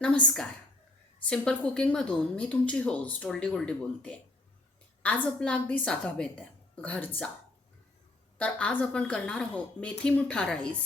नमस्कार. सिंपल कुकिंगमधून मी तुमची होस्ट ओल्डी गोल्डी बोलते. आज आपला अगदी साधा बेत आहे घरचा. तर आज आपण करणार आहोत मेथी मुठा राईस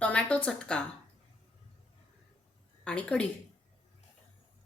टोमॅटो चटका आणि कढी.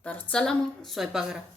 तर चला मग स्वयंपाकघरात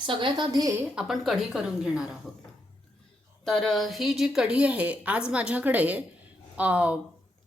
सगळ्यात आधी आपण कढी करून घेणार आहोत. तर ही जी कढी आहे आज माझ्याकडे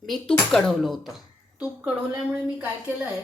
मी तूप कढवलं होतं. तूप कढवल्यामुळे मी काय केलं आहे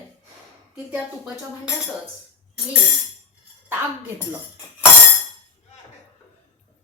की त्या तुपाच्या भांड्यातच मी ताक घेतलं.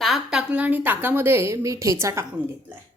ताक टाकलं आणि ताकामध्ये मी ठेचा टाकून घेतला आहे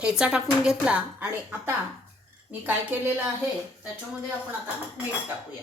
ठेचा टाकून घेतला आणि आता मी काय केलेलं आहे त्याच्यामध्ये आपण आता मीठ टाकूया.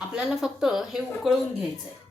आपल्याला फक्त हे उकळून घ्यायचं आहे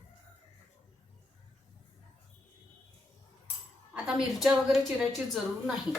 आता मिरच्या वगैरे चिरायची जरूर नाही.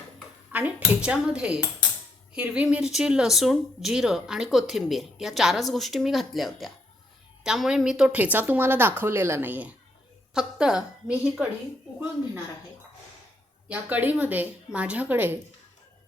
आणि ठेच्यामध्ये हिरवी मिरची लसूण जिरं आणि कोथिंबीर या चारच गोष्टी मी घातल्या होत्या. त्यामुळे मी तो ठेचा तुम्हाला दाखवलेला नाही आहे फक्त मी ही कढी उकळून घेणार आहे. या कढीमध्ये माझ्याकडे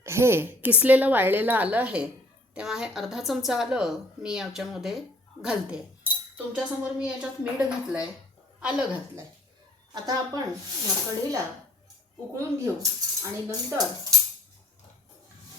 हे किसलेलं वाळलेलं आलं आहे. तेव्हा हे अर्धा चमचा आलं मी याच्यामध्ये घालते. तुमच्यासमोर मी याच्यात मीठ घातलं आहे आलं घातलं आहे आता आपण या कढीला उकळून घेऊ आणि नंतर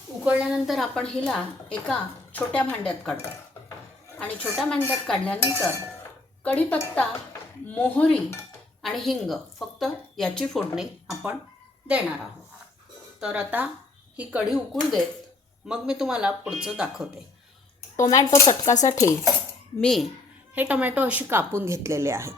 उकळल्यानंतर आपण हिला एका छोट्या भांड्यात काढतो. आणि छोट्या भांड्यात काढल्यानंतर कढीपत्ता मोहरी आणि हिंग फक्त याची फोडणी आपण देणार आहोत. तर आता ही कढी उकळू देत मग मी तुम्हाला पुढचं दाखवते. टोमॅटो चटकासाठी मी हे टोमॅटो असे कापून घेतलेले आहेत.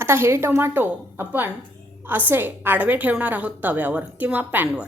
आता हे टोमॅटो आपण असे आडवे ठेवणार आहोत तव्यावर किंवा पॅनवर.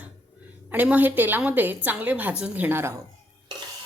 आणि मग हे तेलामध्ये चांगले भाजून घेणार आहोत.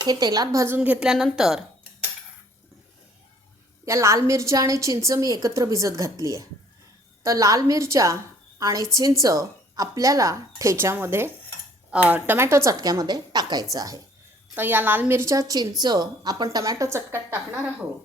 हे तेलात भाजून घेतल्यानंतर या लाल मिरच्या आणि चिंच मी एकत्र भिजत घातली आहे. तर लाल मिरच्या आणि चिंच आपल्याला ठेच्यामध्ये टमॅटो चटक्यामध्ये टाकायचं आहे. तर या लाल मिरच्या चिंच आपण टमॅटो चटक्यात टाकणार आहोत.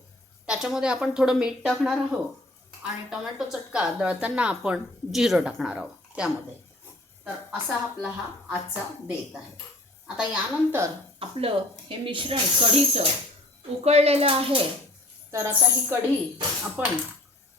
त्याच्यामध्ये आपण थोडं मीठ टाकणार आहोत. आणि टोमॅटो चटका दळताना आपण जिरं टाकणार आहोत त्यामध्ये. तर असा आपला हा आजचा बेत आहे. आता यानंतर आपलं हे मिश्रण कढीचं उकळलेलं आहे. तर आता ही कढी आपण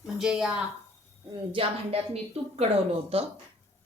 म्हणजे या ज्या भांड्यात मी तूप कढवलं होतं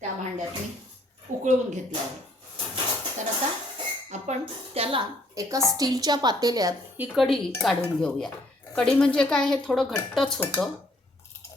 त्या भांड्यात मी उकळवून घेतलं आहे. तर आता आपण त्याला एका स्टीलच्या पातेल्यात ही कढी काढून घेऊया. कढी म्हणजे काय? हे थोडं घट्टच होतं.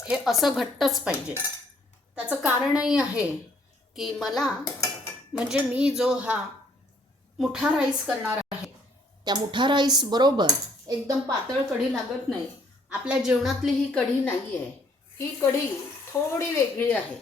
हे असं घट्टच पाहिजे. त्याचं कारणही आहे की मला म्हणजे मी जो हा मुठा राईस करणार आहे त्या मुठा राईस बरोबर एकदम पातळ कढी लागत नाही. आपल्या जेवणातली ही कढी नाही आहे. ही कढी थोडी वेगळी आहे.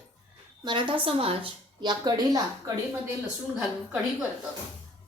मराठा समाज या कढीला कढीमध्ये लसूण घालून कढी करतं.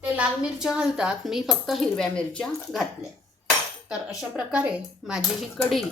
ते लाल मिरच्या घालतात मी फक्त हिरव्या मिरच्या घातल्या. तर अशा प्रकारे माझी ही कढी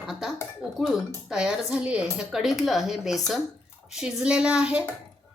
आता उकळून तयार झाली आहे. हे कढीतलं हे बेसन शिजलेलं आहे.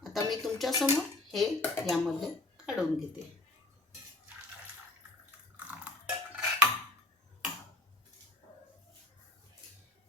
आता मी तुमच्यासमोर हे यामध्ये काढून घेते.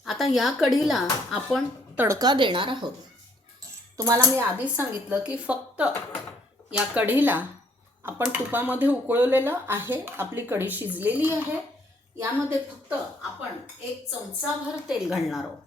आता या कढीला आपण तडका देणार आहोत. तुम्हाला मी आधीच सांगितलं की फक्त या कढीला आपण तुपामध्ये उकळवलेलं आहे. आपली कढी शिजलेली आहे. यामध्ये फक्त आपण एक चमचाभर तेल घालणार आहोत.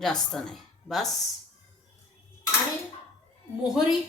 जास्त नाही. बस. आणि मोहरी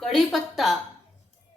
कढीपत्ता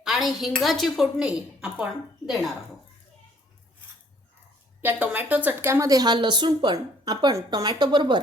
आणि हिंगाची फोडणी आपण देणार आहोत. त्या टोमॅटो चटक्यामध्ये हा लसूण पण आपण टोमॅटोबरोबर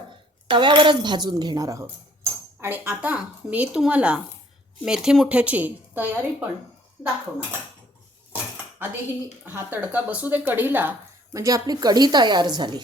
तव्यावरच भाजून घेणार आहोत. आणि आता मी तुम्हाला मेथी मुठ्याची तयारी पण दाखवणार आधी ही हा तडका बसू दे कढीला म्हणजे आपली कढी तयार झाली.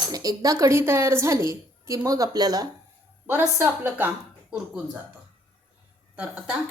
आणि एकदा कढी तयार झाली की मग आपल्याला बरंचसं आपलं काम उरकून जातं. तर आता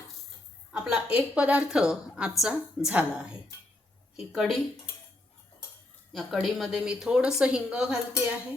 आपला एक पदार्थ आजचा झाला आहे. ही कढी या कढीमध्ये मी थोडंसं हिंग घालते आहे.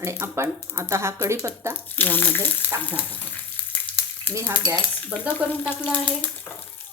आणि आपण आता हा कढीपत्ता यामध्ये टाकणार आहोत. मी हा गॅस बंद करून टाकला आहे.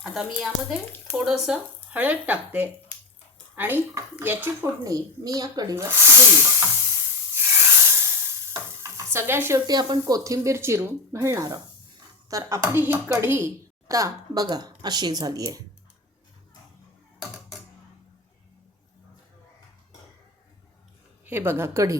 आता मी यामध्ये थोडंसं हळद टाकते आणि याची फोडणी मी या कढीवर दिली सगळ्यात शेवटी आपण कोथिंबीर चिरून घालणार आहोत. तर आपली ही कढी आता बघा अशी झाली आहे. हे बघा कढी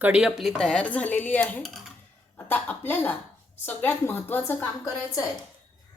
कढी आपली तयार झालेली आहे. आता आपल्याला सगळ्यात महत्त्वाचं काम करायचं आहे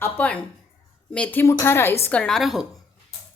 आपण मेथी मुठा राईस करणार आहोत.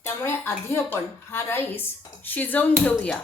त्यामुळे आधी आपण हा राईस शिजवून घेऊया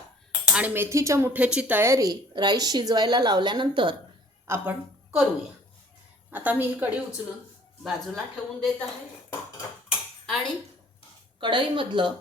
आणि मेथीच्या मुठ्याची तयारी राईस शिजवायला लावल्यानंतर आपण करूया. आता मी ही कढी उचलून बाजूला ठेवून देत आहे. आणि कढईमधलं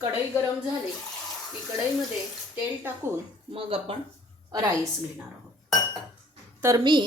कढई गरम झाली की कढईमध्ये तेल टाकून मग आपण राईस घेणार आहोत. तर मी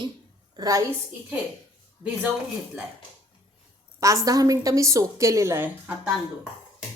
राईस इथे भिजवून घेतला आहे पाच दहा मिनटं मी सोक केलेला आहे हा तांदूळ.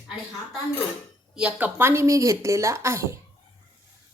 आणि हा तांदूळ या कपाने मी घेतलेला आहे.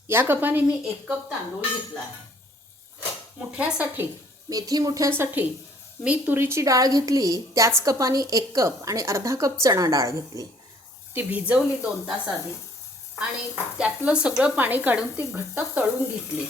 या कपाने मी एक कप तांदूळ घेतला आहे. मुठ्यासाठी मेथी मुठ्यासाठी मी तुरीची डाळ घेतली त्याच कपाने एक कप आणि अर्धा कप चणा डाळ घेतली. ती भिजवली दोन तास आधी आणि त्यातलं सगळं पाणी काढून ती घट्ट तळून घेतली.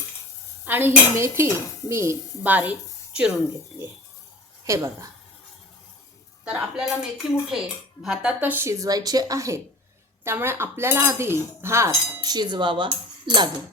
आणि ही मेथी मी बारीक चिरून घेतली आहे. हे बघा. तर आपल्याला मेथी मुठे भातातच शिजवायचे आहेत. त्यामुळे आपल्याला आधी भात शिजवावा लागेल.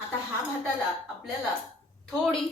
आता हा भाताला आपल्याला थोडी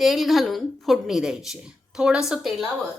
तेल घालून फोडणी द्यायची आहे. थोडंसं तेलावर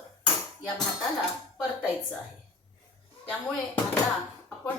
या भाताला परतायचं आहे. त्यामुळे आता आपण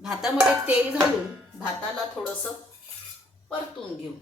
भातामध्ये तेल घालून भाताला थोडंसं परतून घेऊ.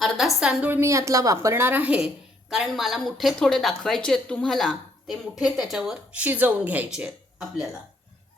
अर्धाच तांदूळ मी यातला वापरणार आहे कारण मला मुठे थोडे दाखवायचे आहेत तुम्हाला ते मुठे त्याच्यावर शिजवून घ्यायचे आहेत आपल्याला.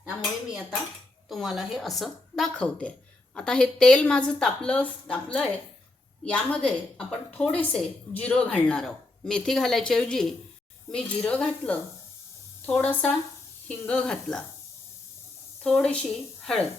त्यामुळे मी आता तुम्हाला हे असं दाखवते. आता हे तेल माझं तापलं तापलं आहे यामध्ये आपण थोडेसे जिरं घालणार आहोत. मेथी घालायच्याऐवजी मी जिरं घातलं थोडासा हिंग घातला थोडीशी हळद.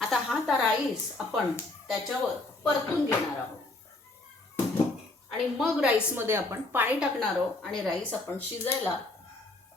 आता हा तर राईस आपण त्याच्यावर परतून घेणार आहोत. आणि मग राईसमध्ये आपण पाणी टाकणार आहोत आणि राईस आपण शिजायला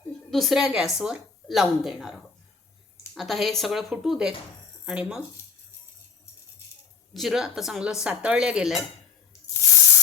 दुसऱ्या गॅसवर लावून देणार आहोत. आता हे सगळं फुटू देत. आणि मग जिरं आता चांगलं सातळल्या गेलं आहे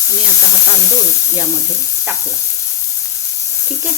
मी आता हा तांदूळ यामध्ये टाकला. ठीक आहे?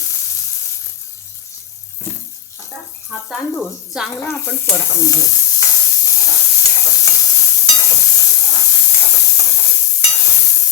आता हा तांदूळ चांगला आपण परतून घेऊ.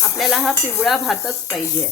आपल्याला हा पिवळा भातच पाहिजे.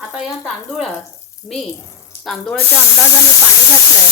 आहे या तांदूळात मी तांदूळाच्या अंदाजाने पाणी घातलं आहे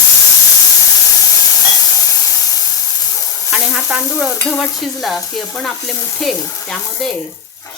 आणि हा तांदूळ अर्धवट शिजला की आपण आपले मुठे त्यामध्ये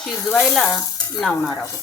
शिजवायला लावणार आहोत.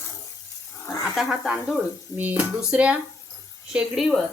पण आता हा तांदूळ मी दुसऱ्या शेगडीवर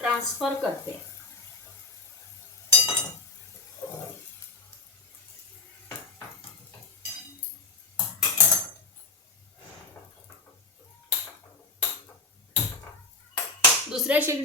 ट्रान्सफर करते.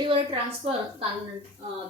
दुसऱ्या ट्रान्सफर तांद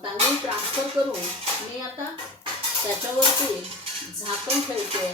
तांदूळ ट्रान्सफर करून मी आता त्याच्यावरती झाकण ठेवते.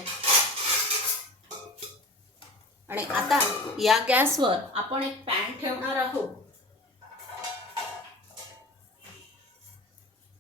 आणि आता या गॅसवर आपण एक पॅन ठेवणार आहोत.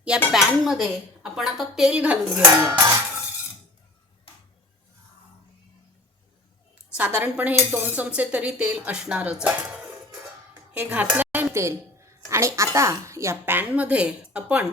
या पॅनमध्ये आपण आता तेल घालून घेऊया. साधारणपणे हे दोन चमचे तरी तेल असणारच आहे. हे घातलं तेल आणि आता या पॅनमध्ये आपण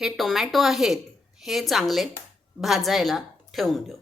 हे टोमॅटो आहेत हे चांगले भाजायला ठेवून देऊ.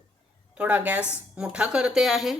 थोडा गॅस मोठा करते आहे.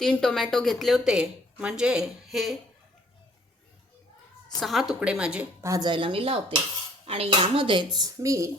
तीन टोमॅटो घेतले होते म्हणजे हे सहा तुकडे माझे भाजायला मी लावते. आणि यामध्येच मी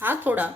हा थोडा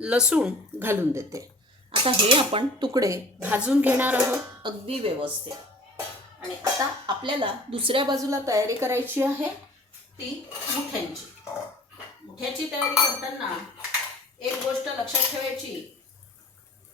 लसूण घालून देते. आता हे आपण तुकडे भाजून घेणार आहोत अगदी व्यवस्थित. आणि आता आपल्याला दुसऱ्या बाजूला तयारी करायची आहे ती मुठ्यांची. मुठ्याची तयारी करताना एक गोष्ट लक्षात ठेवायची.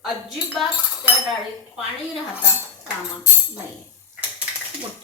अजिबात त्या डाळीत पाणी राहता कामा नाही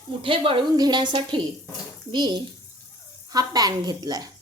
मुठे बळून घेण्यासाठी मी हा पॅन घेतला आहे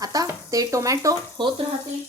आता ते टोमॅटो होत राहतील.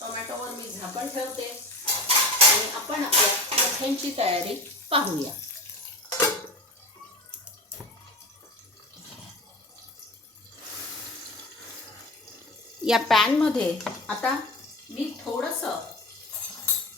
टोमॅटोवर मी झाकण ठेवते. आणि आपण आपल्या मुठ्यांची तयारी पाहूया. या पॅनमध्ये आता मी थोडंसं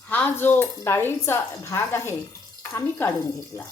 हा जो डाळीचा भाग आहे हा मी काढून घेतला.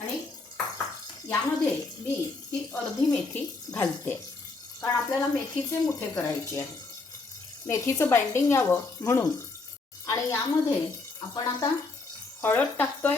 आणि यामध्ये मी ही अर्धी मेथी घालते. कारण आपल्याला मेथीचे मुठे करायचे आहे मेथीचं बाइंडिंग यावं म्हणून. आणि यामध्ये आपण आता हळद टाकतोय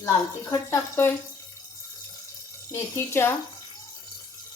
लाल तिखट टाकतोय मेथीच्या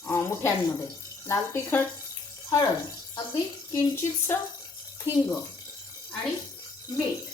मुठ्यांमध्ये. लाल तिखट हळद अगदी किंचितसं हिंग आणि मीठ.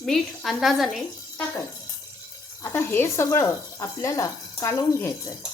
मीठ अंदाजाने टाकायचं. आता हे सगळं आपल्याला कालवून घ्यायचं आहे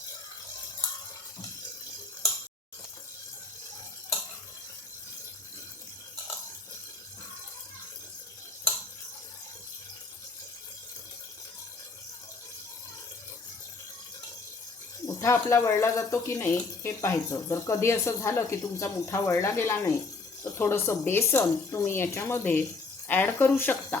मुठा आपला वळला जातो की नाही हे पाहायचं. जर कधी असं झालं की तुमचा मुठा वळला गेला नाही तर थोडंसं बेसन तुम्ही याच्यामध्ये ॲड करू शकता.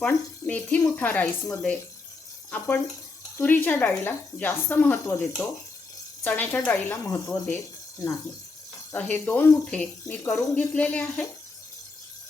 पण मेथी मुठा राईसमध्ये आपण तुरीच्या डाळीला जास्त महत्त्व देतो चण्याच्या डाळीला महत्त्व देत नाही. तर हे दोन मुठे मी करून घेतलेले आहेत.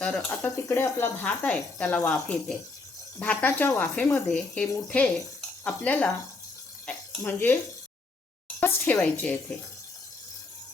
तर आता तिकडे आपला भात आहे त्याला वाफ येते. भाताच्या वाफेमध्ये हे मुठे आपल्याला म्हणजे ठेवायचे येथे.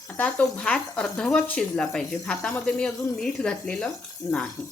आता तो भात अर्धवट शिजला पाहिजे. भातामध्ये मी अजून मीठ घातलेलं नाही.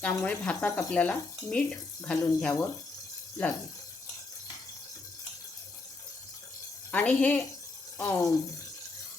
त्यामुळे भातात आपल्याला मीठ घालून घ्यावं लागेल. आणि हे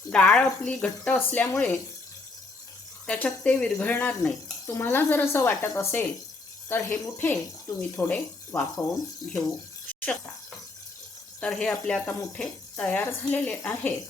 डाळ आपली घट्ट असल्यामुळे त्याच्यात ते विरघळणार नाही. तुम्हाला जर असं वाटत असेल तर हे मुठे तुम्ही थोडे वाफवून घेऊ शकता. तर हे आपले आता मुठे तयार झालेले आहेत.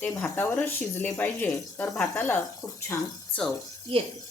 ते भातावरच शिजले पाहिजे तर भाताला खूप छान चव येते.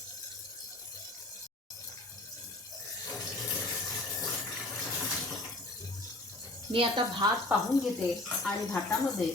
मी आता भात पाहून घेते आणि भातामध्ये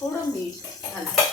थोडं मीठ घालते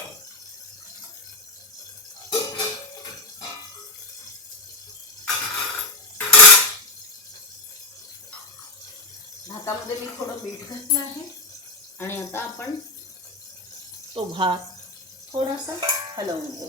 भातामध्ये मी थोडं मीठ घातलं आहे. आणि आता आपण तो भात थोडासा हलवून घेऊ.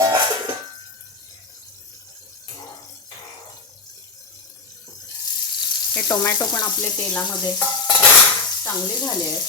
हे टोमॅटो पण आपले तेलामध्ये चांगले झाले आहेत.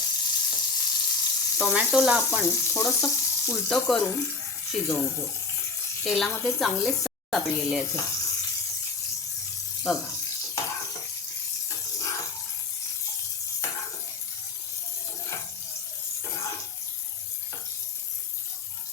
टोमॅटोला आपण थोडंसं उलटं करून शिजवून घेऊ. तेलामध्ये चांगलेच सापडलेले आहेत. बघा.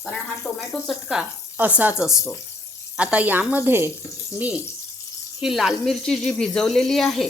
कारण हा टोमॅटो चटका असाच असतो. आता यामध्ये मी ही लाल मिरची जी भिजवलेली आहे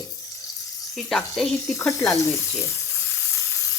ही टाकते ही तिखट लाल मिरची आहे.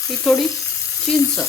ही थोडी चिंच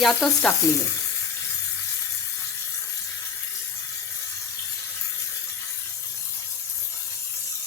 यातच टाकली मी.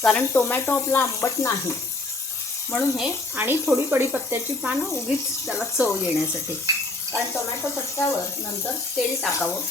कारण टोमॅटो आपला आंबट नाही. म्हणून हे आणि थोडी कढीपत्त्याची पानं उगीच त्याला चव येण्यासाठी. कारण टोमॅटो चटक्यावर नंतर तेल टाकावं.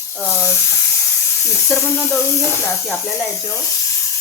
मिक्सरमधनं दळून घेतला की आपल्याला याच्यावर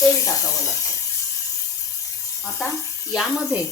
तेल टाकावं लागतं. आता यामध्ये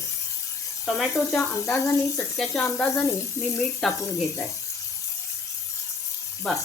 टोमॅटोच्या अंदाजाने चटक्याच्या अंदाजाने मी मीठ टाकून घेत आहे. बस.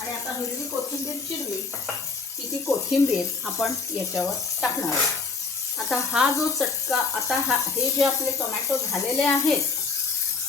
आणि आता हिरवी कोथिंबीर चिरली की ती कोथिंबीर आपण याच्यावर टाकणार आहोत. आता हा जो चटका आता हा हे जे आपले टोमॅटो झालेले आहेत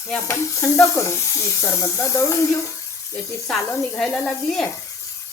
हे आपण थंड करून मिक्सरमधलं दळून घेऊ. याची सालं निघायला लागली आहे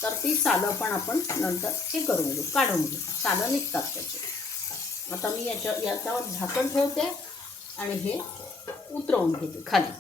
तर ती सालं पण आपण नंतर हे करून घेऊ काढून घेऊ. सालं निघतात त्याचे. आता मी याच्या याच्यावर झाकण ठेवते आणि हे उतरवून घेते खाली.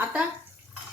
आता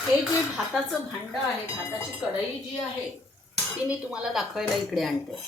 हे जे भाताचं भांडं आहे भाताची कढई जी आहे ती मी तुम्हाला दाखवायला इकडे आणते.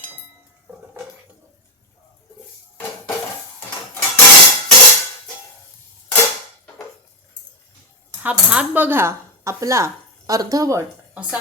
हा भात बघा आपला अर्धवट असा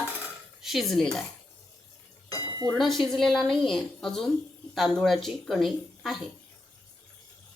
शिजलेला आहे. पूर्ण शिजलेला नाही आहे अजून तांदूळाची कणी आहे.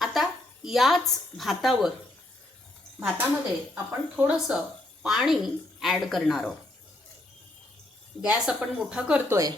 आता याच भातावर भातामध्ये आपण थोडंसं पाणी ॲड करणार आहोत. गॅस आपण मोठा करतोय.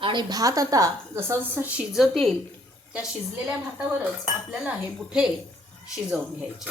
आणि भात आता जसा जसा शिजत येईल त्या शिजलेल्या भातावरच आपल्याला हे मुठे शिजवून घ्यायचे.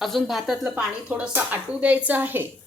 अजून भातातलं पाणी थोडंसं आटू द्यायचं आहे.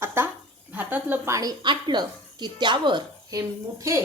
आता भातातलं पाणी आटलं की त्यावर हे मुठे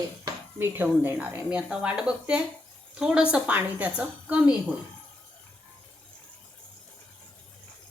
मी ठेवून देणार आहे. मी आता वाट बघते. थोडंसं पाणी त्याचं कमी होईल.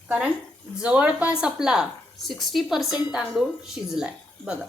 कारण जवळपास आपला सिक्स्टी पर्सेंट तांदूळ शिजला आहे बघा.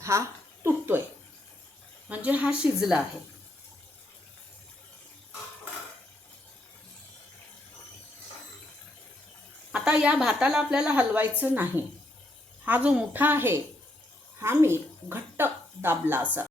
हा तुटतोय. म्हणजे हा शिजला आहे. आता या भाताला आपल्याला हलवायचं नाही. हा जो मोठा आहे हा मी घट्ट दाबला असा.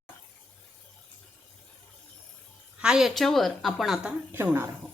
हा याच्यावर आपण आता ठेवणार आहोत.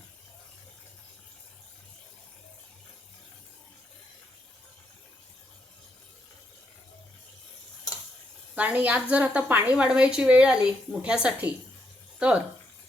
कारण यात जर आता पाणी वाढवायची वेळ आली मुठ्यासाठी तर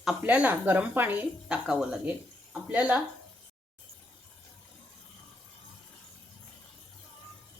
आपल्याला गरम पाणी टाकावं लागेल. आपल्याला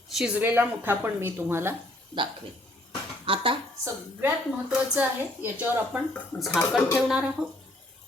शिजलेला मुठा पण मी तुम्हाला दाखवेन. आता सगळ्यात महत्त्वाचं आहे याच्यावर आपण झाकण ठेवणार आहोत.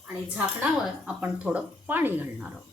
आणि झाकणावर आपण थोडं पाणी घालणार आहोत.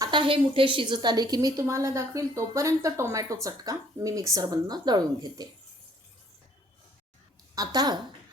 आता हे मुठे शिजत आले की मी तुम्हाला दाखवेल तोपर्यंत टोमॅटो चटका मी मिक्सरमधनं दळून घेते. आता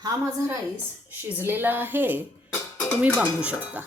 हा माझा राईस शिजलेला आहे तुम्ही बांधू शकता.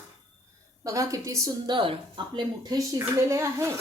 बघा किती सुंदर आपले मुठे शिजलेले आहे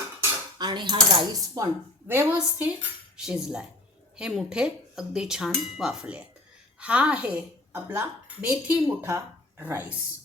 आणि हा राईस पण व्यवस्थित शिजला आहे हे मुठे अगदी छान वाफले आहेत. हा आहे आपला मेथी मुठा राईस.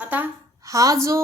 आता हा जो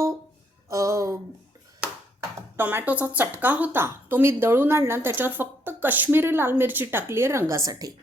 टोमॅटोचा चटका होता. तो मी दळून आणला त्याच्यावर फक्त काश्मीरी लाल मिरची टाकली आहे रंगासाठी.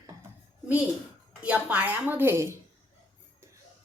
मी या पाण्यामध्ये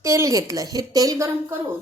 तेल घेतलं. हे तेल गरम करून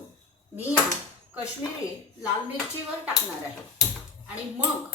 मी या काश्मीरी लाल मिरचीवर टाकणार आहे. आणि मग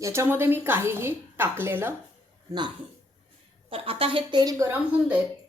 याच्यामध्ये मी काहीही टाकलेलं नाही. तर आता हे तेल गरम होऊन देत.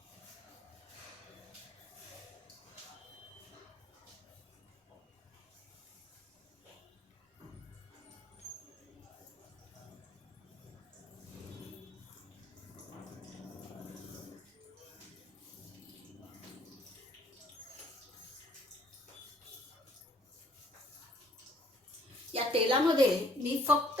यामध्ये मी फक्त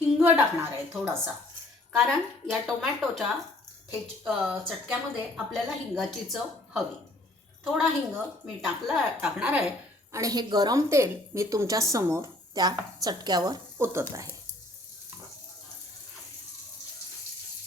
हिंग टाकणार आहे थोडासा. कारण या टोमॅटोच्या ठेच चटक्यामध्ये आपल्याला हिंगाची चव हवी. थोडा हिंग मी टाकला टाकणार आहे आणि हे गरम तेल मी तुमच्यासमोर त्या चटक्यावर ओतत आहे.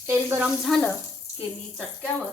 तेल गरम झालं की मी चटक्यावर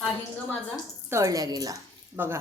हा हिंग माझा तळल्या गेला. बघा.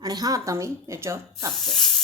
आणि हा आता मी याच्यावर टाकते.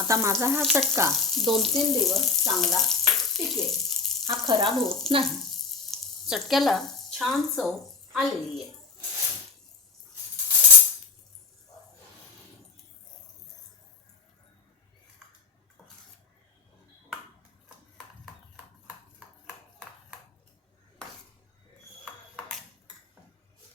आता माझा हा चटका दोन तीन दिवस चांगला टिकेल. हा खराब होत नाही. चटक्याला छान चव आलेली आहे.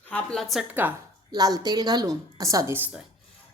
हा आपला चटका लाल तेल घालून असा दिसतोय.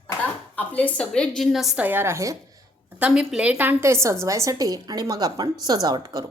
आता आपले सगळेच जिन्नस तयार आहेत. आता मी प्लेट आणते सजवायसाठी आणि मग आपण सजावट करू.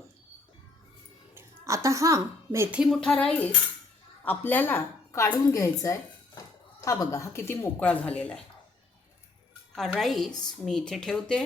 आता हा मेथी मुठा राईस आपल्याला काढून घ्यायचा आहे हा बघा हा किती मोकळा झालेला आहे. हा राईस मी इथे ठेवते.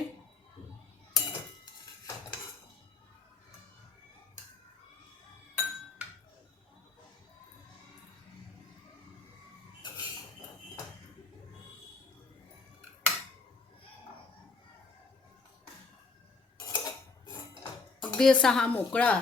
अगदी असा हा मोकळा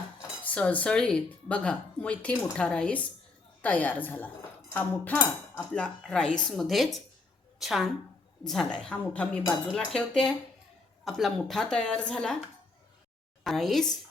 सळसळीत. बघा मेथी मुठा राईस तयार झाला. हा मुठा आपला राईसमध्येच छान झाला आहे हा मुठा मी बाजूला ठेवते. आहे आपला मुठा तयार झाला. राईस.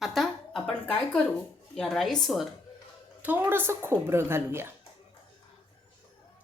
आता आपण काय करू? या राईसवर थोडंसं खोबरं घालूया.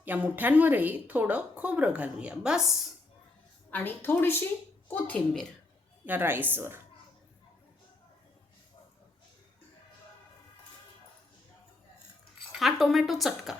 या मुठ्यांवरही थोडं खोबरं घालूया. बस. आणि थोडीशी कोथिंबीर या राईसवर. हा टोमॅटो चटका.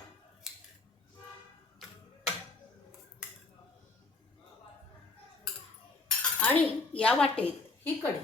आणि या वाटेत ही कढी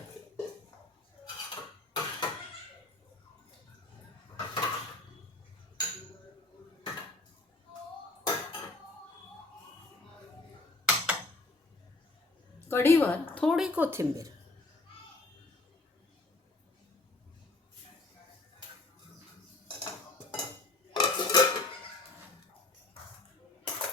कढीवर थोडी कोथिंबीर.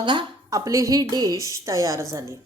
बघा आपली ही डिश तयार झाली.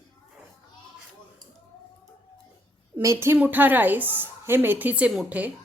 मेथी मुठा राईस हे मेथीचे मुठे.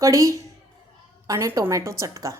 कढी आणि टोमॅटो चटका.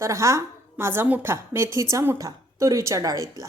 तर हा माझा मुठा मेथीचा मुठा तुरीच्या डाळीतला.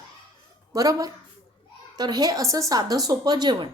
बरोबर? तर हे असं साधं सोपं जेवण.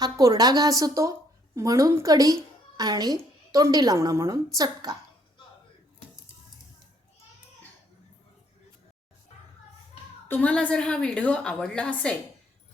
हा कोरडा घास होतो म्हणून कढी आणि तोंडी लावणं म्हणून चटका. तुम्हाला जर हा व्हिडिओ आवडला असेल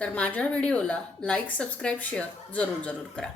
तर माझ्या व्हिडिओला लाईक सबस्क्राईब शेअर जरूर जरूर करा.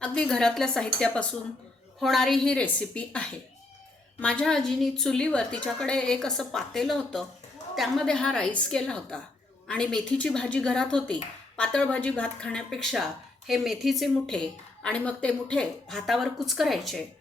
अगदी घरातल्या साहित्यापासून होणारी ही रेसिपी आहे. माझ्या आजीनी चुलीवर तिच्याकडे एक असं पातेलं होतं त्यामध्ये हा राईस केला होता. आणि मेथीची भाजी घरात होती. पातळ भाजी भात खाण्यापेक्षा हे मेथीचे मुठे आणि मग ते मुठे भातावर कुचकरायचे.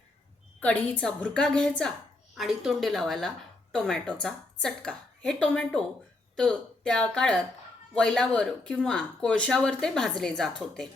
कढीचा भुरका घ्यायचा आणि तोंडी लावायला टोमॅटोचा चटका. हे टोमॅटो तर त्या काळात वैलावर किंवा कोळशावर ते भाजले जात होते.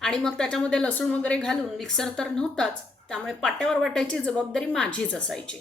आणि मग त्याच्यामध्ये लसूण वगैरे घालून मिक्सर तर नव्हताच त्यामुळे पाट्यावर वाटायची जबाबदारी माझीच असायची.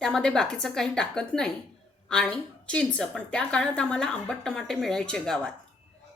त्यामध्ये बाकीचं काही टाकत नाही आणि चिंच पण त्या काळात आम्हाला आंबट टमाटे मिळायचे गावात.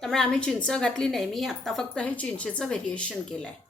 त्यामुळे आम्ही चिंच घातली नाही मी आत्ता फक्त हे चिंचेचं व्हेरिएशन केलं आहे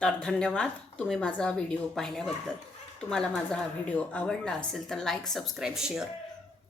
तर धन्यवाद तुम्ही माझा व्हिडिओ पाहिल्याबद्दल. तुम्हाला माझा हा व्हिडिओ आवडला असेल तर लाईक सबस्क्राईब शेअर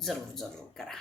जरूर जरूर करा.